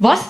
Вас?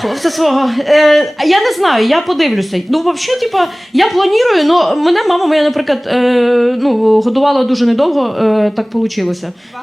Хлопця свого. Е, я не знаю, я подивлюся. Ну, взагалі, типа, я планую, але мене мама моя, наприклад, е, ну, годувала дуже недовго, е, так вийшло.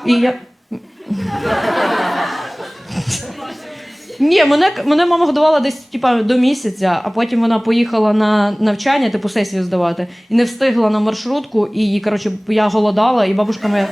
І я... Ні, мене, мене мама годувала десь типа, до місяця, а потім вона поїхала на навчання, типу сесію здавати, і не встигла на маршрутку, і коротше, я голодала, і бабушка моя.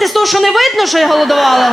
Не... З того, що не видно, що я голодувала?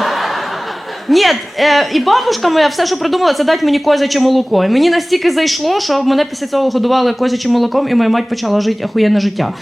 Ні, е, і бабушка моя все, що придумала, це дати мені козяче молоко. І мені настільки зайшло, що мене після цього годували козячим молоком, і моя мать почала жити охуєнне життя.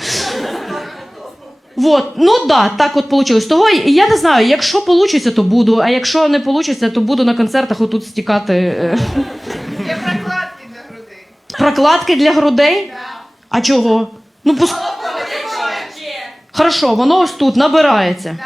Вот, ну да, так от получилось. Того я не знаю, якщо получиться, то буду, а якщо не получиться, то буду на концертах отут стікати. е, Є прокладки для грудей. Прокладки для грудей? А чого? Ну, пус... Хорошо, воно ось тут набирається.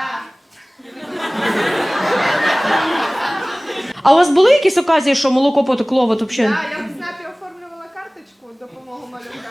А у вас були якісь оказії, що молоко потекло? От взагалі? Да, я в ЦНАПі оформлювала карточку допомогу малюка.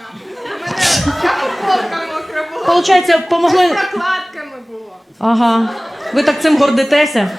У мене вся мокра була. Получається, помогли. З прокладками було. Ага. Ви так цим гордитеся.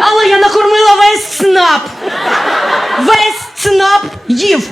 Але я накормила весь ЦНАП. Весь ЦНАП їв.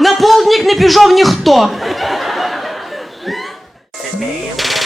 На полдник не пішов ніхто. me.